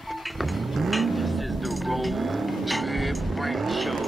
This is the Road Trip Rant Show.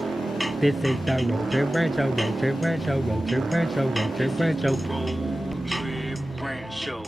This is the Road Trip Rant Show, Road Trip Rant Show, Road Trip Rant Show, Road Trip Rant Show. Road Trip Rant Show.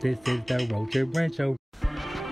This is the Road Trip Rant Show.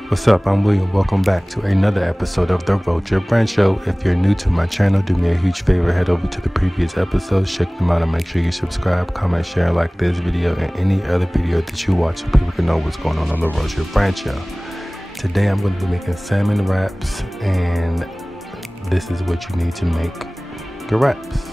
What's up? I'm William. Welcome back to another episode of the Road Trip Rant Show. If you're new to my channel, do me a huge favor. Head over to the previous episodes, check them out, and make sure you subscribe, comment, share, and like this video and any other video that you watch so people can know what's going on on the Road Trip Rant Show. Today, I'm going to be making salmon wraps, and this is what you need to make your wraps.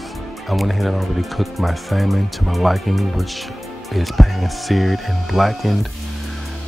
I went ahead and already cooked my salmon to my liking, which is pan seared and blackened.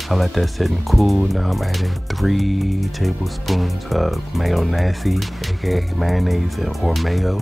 I let that sit and cool. Now I'm adding three tablespoons of mayo nasty, aka mayonnaise or mayo.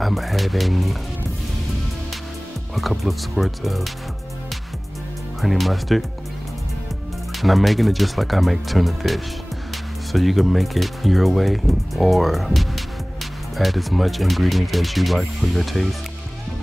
I'm adding a couple of squirts of honey mustard. And I'm making it just like I make tuna fish. So you can make it your way or add as much ingredients as you like for your taste.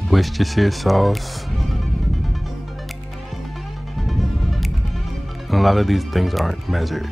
Worcestershire sauce. A lot of these things aren't measured.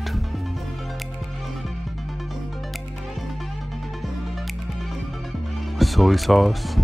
Soy sauce.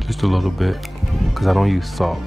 Just a little bit because I don't use salt.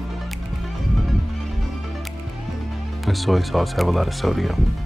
And soy sauce have a lot of sodium.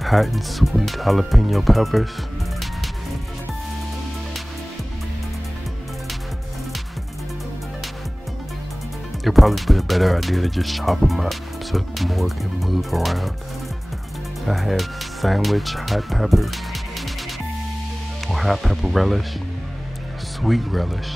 hot and sweet jalapeno peppers. It'd probably be a better idea to just chop them up so more can move around. I have sandwich hot peppers or hot pepper relish, sweet relish.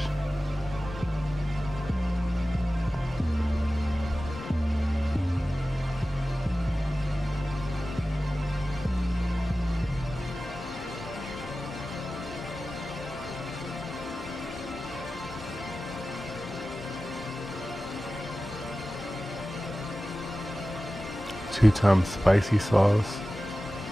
Two times spicy sauce.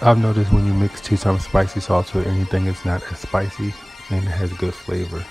I've noticed when you mix two times spicy sauce with anything, it's not as spicy and it has good flavor.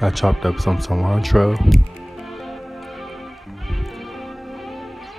I chopped up some cilantro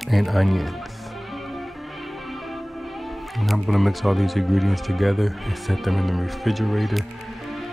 and onions. And I'm gonna mix all these ingredients together and set them in the refrigerator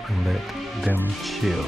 and let them chill.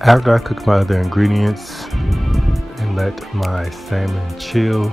After I cook my other ingredients and let my salmon chill,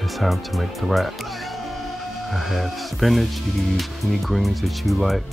it's time to make the wraps. I have spinach, you can use any greens that you like.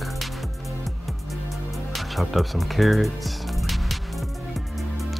I chopped up some carrots,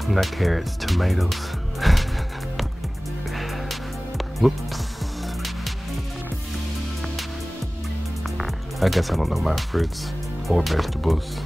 not carrots, tomatoes. Whoops. I guess I don't know my fruits or vegetables.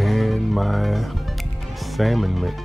And my salmon mix.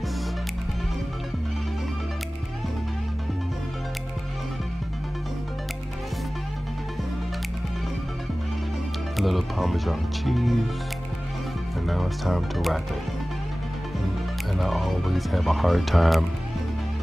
A little Parmesan cheese, and now it's time to wrap it. And I always have a hard time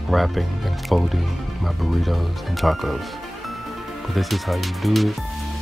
wrapping and folding my burritos and tacos. But this is how you do it.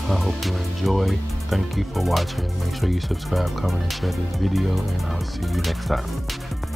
I hope you enjoy. Thank you for watching. Make sure you subscribe, comment, and share this video, and I'll see you next time.